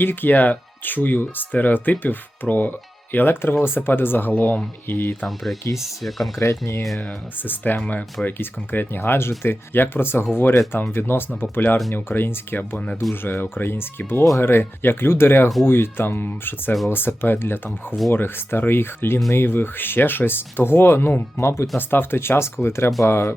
скільки я чую стереотипів про і електровелосипеди загалом, і там про якісь конкретні системи, про якісь конкретні гаджети. Як про це говорять там відносно популярні українські або не дуже українські блогери, як люди реагують, там що це велосипед для там хворих, старих, лінивих, ще щось. Того, ну, мабуть, настав той час, коли треба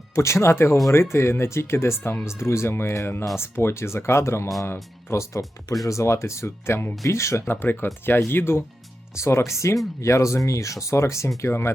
починати говорити не тільки десь там з друзями на споті за кадром, а просто популяризувати цю тему більше. Наприклад, я їду 47, я розумію, що 47 км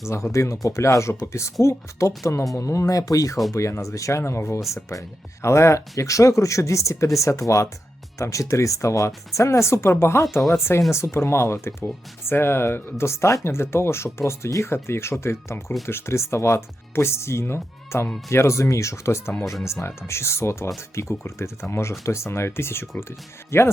за годину по пляжу по піску, втоптаному, ну не поїхав би я на звичайному велосипеді. Але якщо я кручу 250 Вт, там 400 Вт, це не супер багато, але це і не супер мало. Типу, це достатньо для того, щоб просто їхати. Якщо ти там крутиш 300 Вт постійно. Там я розумію, що хтось там може, не знаю, там 600 Вт в піку крутити, там може хтось там навіть 1000 крутить. Я не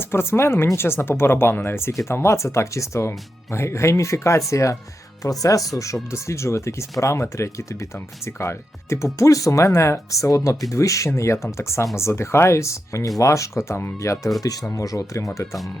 спортсмен, мені чесно по барабану навіть скільки там ват, це так, чисто гейміфікація процесу, щоб досліджувати якісь параметри, які тобі там цікаві. Типу, пульс у мене все одно підвищений, я там так само задихаюсь, мені важко, там я теоретично можу отримати там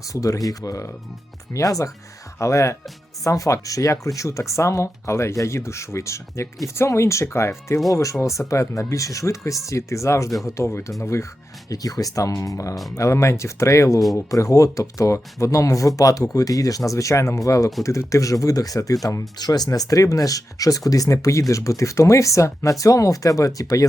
судороги в, в м'язах. Але сам факт, що я кручу так само, але я їду швидше. Як і в цьому інший кайф. Ти ловиш велосипед на більшій швидкості, ти завжди готовий до нових якихось там е, елементів трейлу, пригод. Тобто, в одному випадку, коли ти їдеш на звичайному велику, ти, ти вже видохся, ти там щось не стрибнеш, щось кудись не поїдеш, бо ти втомився. На цьому в тебе типу, є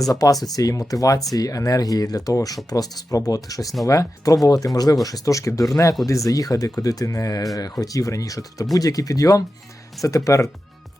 запас цієї мотивації, енергії для того, щоб просто спробувати щось нове, спробувати, можливо, щось трошки дурне, кудись заїхати, куди ти не хотів раніше. Тобто будь-який підйом це тепер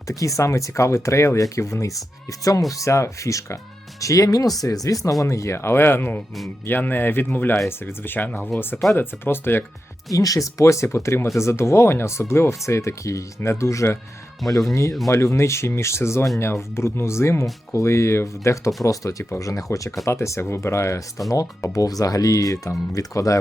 такий самий цікавий трейл, як і вниз. І в цьому вся фішка. Чи є мінуси? Звісно, вони є. Але ну, я не відмовляюся від звичайного велосипеда. Це просто як інший спосіб отримати задоволення, особливо в цей такий не дуже мальовні, мальовничий міжсезоння в брудну зиму, коли дехто просто типу, вже не хоче кататися, вибирає станок, або взагалі там відкладає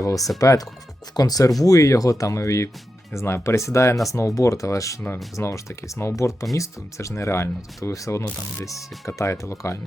велосипед, консервує його там і. Не знаю, пересідає на сноуборд, але ж ну, знову ж таки, сноуборд по місту це ж нереально. Тобто ви все одно там десь катаєте локально.